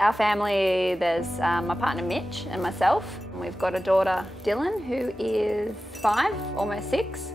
Our family, there's um, my partner Mitch and myself. We've got a daughter Dylan who is five, almost six.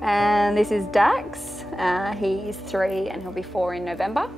And this is Dax. Uh, he's three and he'll be four in November.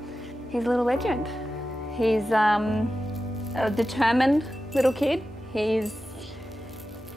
He's a little legend. He's um, a determined little kid. He's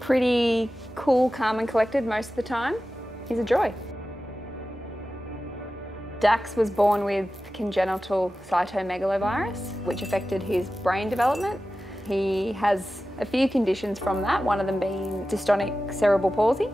pretty cool, calm and collected most of the time. He's a joy. Dax was born with congenital cytomegalovirus, which affected his brain development. He has a few conditions from that, one of them being dystonic cerebral palsy.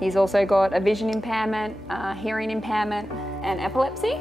He's also got a vision impairment, hearing impairment, and epilepsy.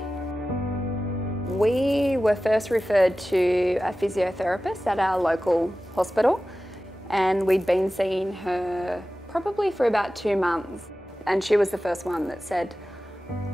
We were first referred to a physiotherapist at our local hospital, and we'd been seeing her probably for about two months. And she was the first one that said,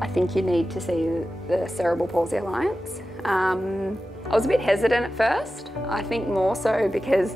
I think you need to see the Cerebral Palsy Alliance. Um, I was a bit hesitant at first. I think more so because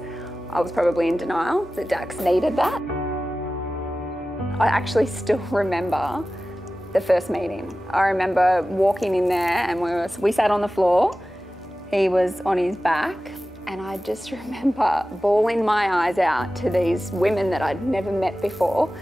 I was probably in denial that Dax needed that. I actually still remember the first meeting. I remember walking in there and we, were, we sat on the floor. He was on his back and I just remember bawling my eyes out to these women that I'd never met before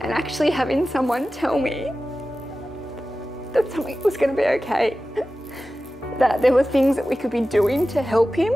and actually having someone tell me that something was going to be okay, that there were things that we could be doing to help him,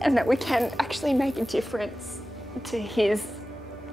and that we can actually make a difference to his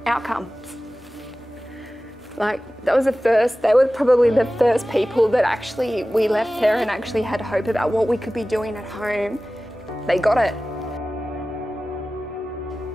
outcomes. Like, that was the first, they were probably the first people that actually we left there and actually had hope about what we could be doing at home. They got it.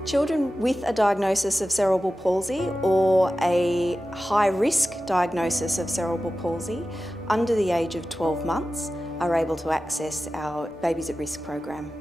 Children with a diagnosis of cerebral palsy or a high risk diagnosis of cerebral palsy under the age of 12 months are able to access our Babies at Risk program.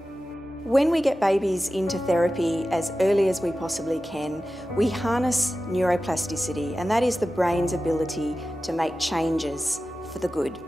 When we get babies into therapy as early as we possibly can, we harness neuroplasticity, and that is the brain's ability to make changes for the good.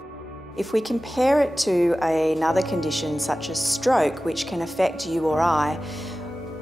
If we compare it to another condition such as stroke, which can affect you or I,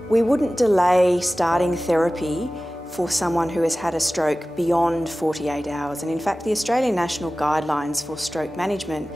we wouldn't delay starting therapy for someone who has had a stroke beyond 48 hours. And in fact, the Australian National Guidelines for Stroke Management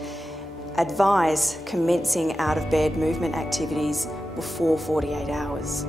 advise commencing out of bed movement activities before 48 hours.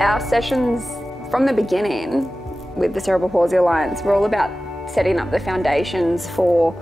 Our sessions from the beginning with the Cerebral Palsy Alliance were all about setting up the foundations for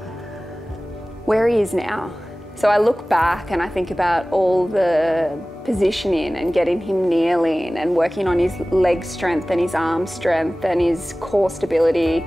where he is now. So I look back and I think about all the positioning and getting him kneeling and working on his leg strength and his arm strength and his core stability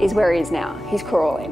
is where he is now. He's crawling.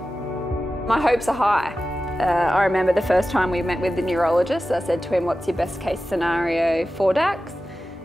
My hopes are high. Uh, I remember the first time we met with the neurologist, I said to him, what's your best case scenario for Dax?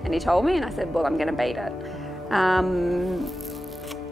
And he told me and I said, well, I'm gonna beat it. Um,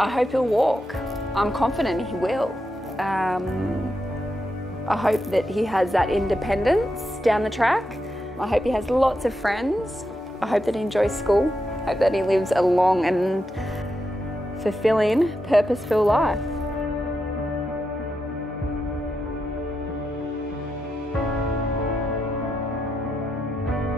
I hope he'll walk. I'm confident he will. Um, I hope that he has that independence down the track. I hope he has lots of friends. I hope that he enjoys school. I hope that he lives a long and fulfilling, purposeful life.